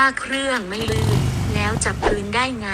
ถ้าเครื่องไม่ลื่น แล้วจะพื้นได้ไง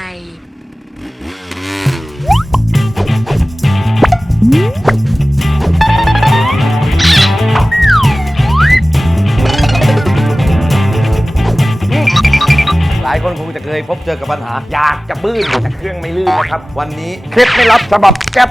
หลายคนคงจะเคยพบเจอกับปัญหา อยากจะบื้นแต่เครื่องไม่ลื่นนะครับ วันนี้เคล็ดไม่รับฉบับแก๊ป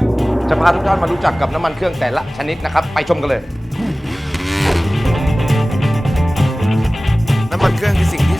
จะพาทุกท่านมารู้จักกับน้ำมันเครื่องแต่ละชนิดนะครับ ไปชมกันเลย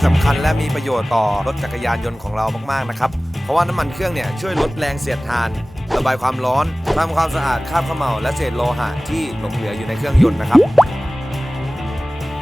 สำคัญและมีประโยชน์ต่อรถจักรยานยนต์ของเรามากๆนะครับ เพราะว่าน้ำมันเครื่องเนี่ยช่วยลดแรงเสียดทาน ระบายความร้อนทำความสะอาดคราบขม่าและเศษโลหะที่หลงเหลืออยู่ในเครื่องยนต์นะครับ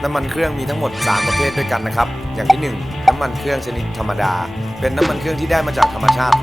น้ำมันเครื่องมีทั้งหมด 3 ประเภทด้วยกันนะครับ อย่างที่ 1 น้ำมันเครื่องชนิดธรรมดา เป็นน้ำมันเครื่องที่ได้มาจากธรรมชาติ 100%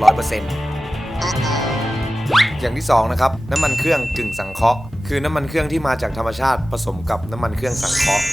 อย่างที่2นะครับน้ำมันเครื่องกึ่งสังเคราะห์คือน้ำมันเครื่องที่มาจากธรรมชาติผสมกับน้ำมันเครื่องสังเคราะห์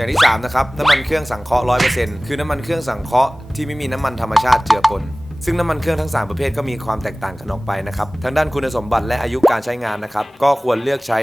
อย่างที่ 3 นะครับ น้ำมันเครื่องสังเคราะห์100%คือน้ำมันเครื่องสังเคราะห์ที่ไม่มีน้ำมันธรรมชาติเจือปนซึ่งน้ำมันเครื่องทั้ง 3 ประเภทก็มีความแตกต่างกันออกไปนะครับทั้งด้านคุณสมบัติและอายุการใช้งานนะครับ ก็ควรเลือกใช้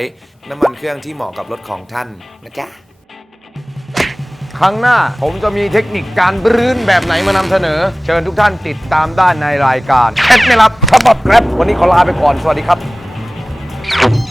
น้ำมันเครื่องที่เหมาะกับรถของท่านนะจ๊ะครั้งหน้าผมจะมีเทคนิคการบรื้นแบบไหนมานำเสนอ เชิญทุกท่านติดตามได้ในรายการเคล็ดไม่รับฉบับแกร็บวันนี้ขอลาไปก่อนสวัสดีครับ